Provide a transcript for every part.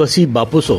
कलाश्वसी बापुसो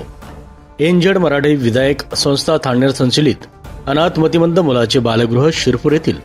एनजेड मराठी विधायक संस्था ठाणेर संचलित अनाथ मतिमंद मुलाचे बालगृह शिरपूर येथील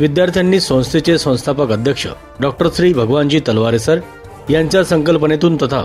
विद्यार्थ्यांनी संस्थेचे संस्थापक अध्यक्ष डॉक्टर श्री भगवानजी तलवारे सर यांच्या संकल्पनेतून तथा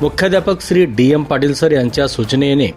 मुख्याध्यापक Shri D M Patil sir यांच्या सूचनेने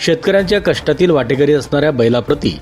शेतकऱ्यांच्या कष्टातील वाटेकरी असणाऱ्या बैलाप्रती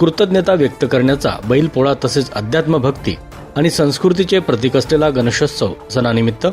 कृतज्ञता व्यक्त करण्याचा बैलपोळा तसेच अध्यात्म भक्ती आणि संस्कृतीचे प्रतीक असलेला गणेशोत्सव सणानिमित्त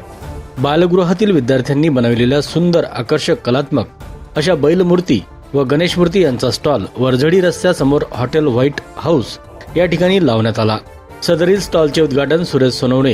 बालगृहातील विद्यार्थ्यांनी बनविलेल्या सुंदर आकर्षक कलात्मक अशा बैलमूर्ती व गणेश मूर्ती यांचा स्टॉल वरझडी रस्त्यासमोर हॉटेल व्हाईट हाऊस या ठिकाणी लावण्यात आला. सदरील स्टॉलचे उद्घाटन सुरेश सोनवणे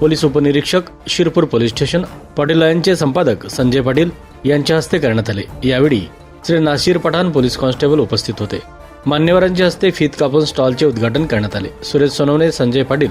पोलीस उपनिरीक्षक शिरपूर पोलीस स्टेशन पाटील यांचे संपादक संजय पाटील यांच्या हस्ते करण्यात आले. यावेळी श्री नासिर पठाण पोलीस कॉन्स्टेबल उपस्थित होते. मान्यवरांच्या हस्ते फीत कापून स्टॉलचे उद्घाटन करण्यात आले. सुरेश सोनवणे संजय पाटील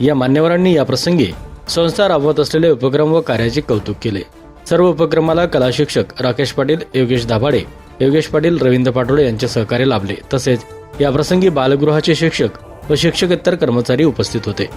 या मान्यवरांनी या प्रसंगी संस्था राबवत असलेले उपक्रम व कार्याचे कौतुक केले. सर्व उपक्रमाला कला शिक्षक राकेश पाटील योगेश दाभाडे योगेश पाटील रवींद्र पाटोळे यांचे सहकार्य लाभले. तसेच या प्रसंगी बालगृहाचे शिक्षक व शिक्षकेतर कर्मचारी उपस्थित होते.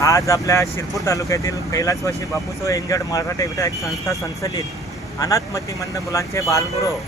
आज आपल्या शिरपूर तालुक्यातील कैलासवासी बापूसो एंजड मराठा विधायक संस्था संचलित अनाथ मतिमंद मुलांचे बालगृह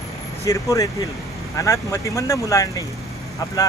शिरपूर येथील अनाथ मतिमंद मुलांनी आपला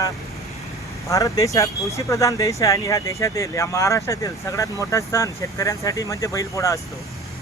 भारत देशात कृषीप्रधान देश आहे आणि ह्या देशातील या महाराष्ट्रातील सगळ्यात मोठा सण शेतकऱ्यांसाठी म्हणजे बैलपोळा असतो.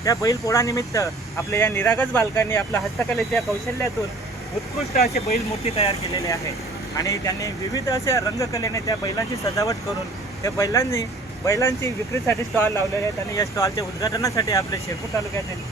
त्या बैलपोळानिमित्त आपल्या या निरागस बालकांनी आपल्या हस्तकलेच्या कौशल्यातून उत्कृष्ट असे बैल मूर्ती तयार केलेले आहे. आणि त्यांनी विविध अशा रंगकलेने त्या बैलांची सजावट करून त्या बैलांनी बैलांची विक्रीसाठी स्टॉल लावलेले आहेत. आणि या स्टॉलच्या उद्घाटनासाठी आपले शेपूर तालुक्यातील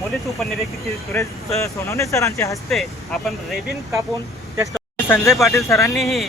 पोलीस उपनिरीक्षक सुरेश सोनवणे सरांच्या हस्ते आपण रेबिन कापून त्या स्टॉल संजय पाटील सरांनीही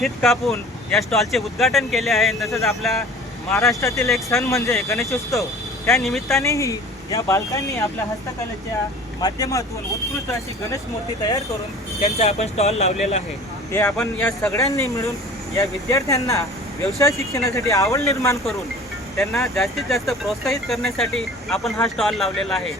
फीत कापून या स्टॉलचे उद्घाटन केले आहे. तसंच आपल्या महाराष्ट्रातील एक सण म्हणजे गणेशोत्सव. त्या निमित्तानेही या बालकांनी आपल्या हस्तकलेच्या माध्यमातून उत्कृष्ट अशी गणेश मूर्ती तयार करून त्यांचा आपण स्टॉल लावलेला आहे. ते आपण या सगळ्यांनी मिळून या विद्यार्थ्यांना व्यवसाय शिक्षणासाठी आवड निर्माण करून त्यांना जास्तीत जास्त प्रोत्साहित करण्यासाठी आपण हा स्टॉल लावलेला आहे.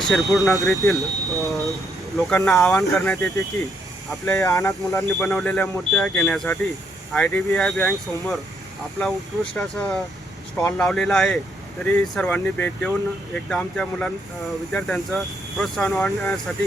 शिरपूर नगरीतील लोकांना आवाहन करण्यात येते की आपल्या या अनाथ मुलांनी बनवलेल्या मूर्त्या घेण्यासाठी I D B I bank समोर आपला उत्कृष्ट असा स्टॉल लावलेला आहे. तरी सर्वांनी भेट देऊन एकदा आमच्या मुलां विद्यार्थ्यांचं प्रोत्साहन वाढण्यासाठी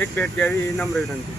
एक भेट द्यावी ही नम्र विनंती.